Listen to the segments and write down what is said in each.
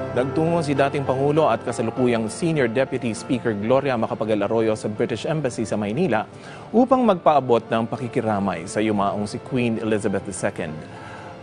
Nagtungo si dating Pangulo at kasalukuyang Senior Deputy Speaker Gloria Macapagal Arroyo sa British Embassy sa Maynila upang magpaabot ng pakikiramay sa yumaong si Queen Elizabeth II.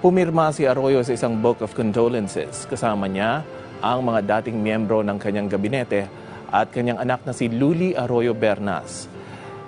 Pumirma si Arroyo sa isang book of condolences. Kasama niya ang mga dating miyembro ng kanyang gabinete at kanyang anak na si Luli Arroyo Bernas.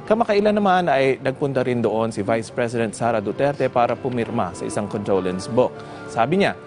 Kamakailan naman ay nagpunta rin doon si Vice President Sara Duterte para pumirma sa isang condolence book. Sabi niya,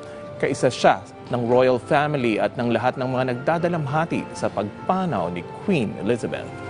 kaisa siya ng royal family at ng lahat ng mga nagdadalamhati sa pagpanaw ni Queen Elizabeth.